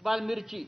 इक्बाल मिरची.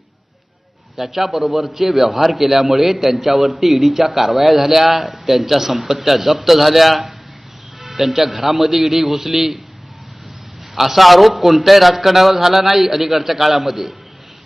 त्याच्याबरोबरचे व्यवहार केल्यामुळे त्यांच्यावरती ईडीच्या कारवाया झाल्या त्यांच्या संपत्त्या जप्त झाल्या त्यांच्या घरामध्ये ईडी घुसली. असा आरोप कोणत्याही राजकारणावर झाला नाही अलीकडच्या काळामध्ये.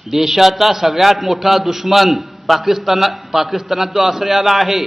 देशाचा सगळ्यात मोठा दुश्मन पाकिस्ताना पाकिस्तानात जो आश्रयाला आहे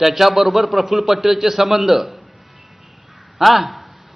त्याच्याबरोबर प्रफुल्ल पटेलचे संबंध. हां?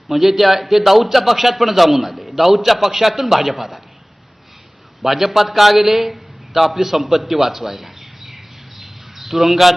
म्हणजे त्या ते दाऊदच्या पक्षात पण जाऊन आले. दाऊदच्या पक्षातून भाजपात आले. भाजपात का गेले? तर आपली संपत्ती वाचवायला. तुरुंगात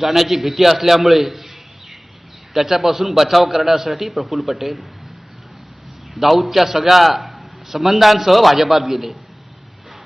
जाण्याची भीती असल्यामुळे त्याच्यापासून बचाव करण्यासाठी प्रफुल्ल पटेल दाऊदच्या सगळ्या संबंधांसह भाजपात गेले.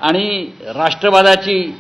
आणि राष्ट्रवादाची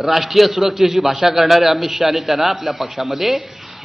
राष्ट्रीय सुरक्षेची भाषा करणारे अमित शहाने त्यांना आपल्या पक्षामध्ये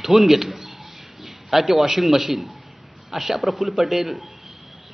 धुवून घेतलं. काय ते वॉशिंग मशीन. अशा प्रफुल्ल पटेल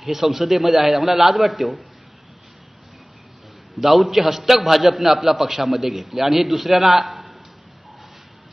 हे संसदेमध्ये आहेत आम्हाला लाज वाटते हो. दाऊदचे हस्तक भाजपने आपल्या पक्षामध्ये घेतले. आणि हे दुसऱ्यांना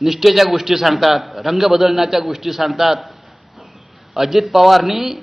निष्ठेच्या गोष्टी सांगतात रंग बदलण्याच्या गोष्टी सांगतात. अजित पवारनी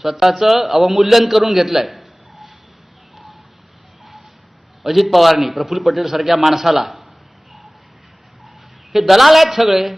स्वतःचं अवमूल्यन करून घेतलं आहे अजित पवारनी प्रफुल्ल पटेलसारख्या माणसाला. हे दलाल आहेत सगळे.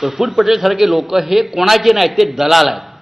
प्रफुल्ल पटेलसारखे लोक हे कोणाचे नाहीत? ते दलाल आहेत.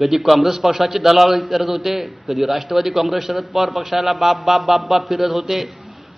कधी काँग्रेस पक्षाचे दलाल करत होते कधी राष्ट्रवादी काँग्रेस शरद पवार पक्षाला बाप बाप बाप बाप फिरत होते.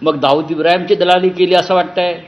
मग दाऊद इब्राहिमची दलाली केली असं वाटतंय.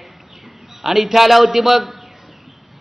आणि इथे आल्यावरती मग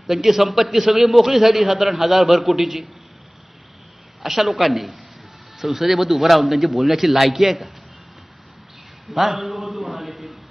त्यांची संपत्ती सगळी मोकळी झाली साधारण हजारभर कोटीची अशा लोकांनी संसदेमध्ये उभं राहून त्यांची बोलण्याची लायकी आहे का? हा?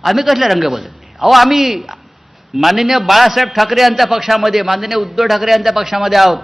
आम्ही कसल्या रंगाबद्दल अहो आम्ही माननीय बाळासाहेब ठाकरे यांच्या पक्षामध्ये माननीय उद्धव ठाकरे यांच्या पक्षामध्ये आहोत.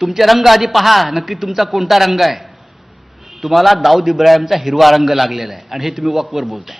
तुमचे रंग आधी पहा नक्की तुमचा कोणता रंग आहे? तुम्हाला दाऊद इब्राहिमचा हिरवा रंग लागलेला आहे आणि हे तुम्ही वकवर बोलताय.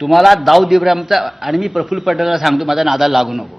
तुम्हाला दाऊद इब्राहिमचा आणि मी प्रफुल्ल पटेलला सांगतो माझा नादाला लागू नको.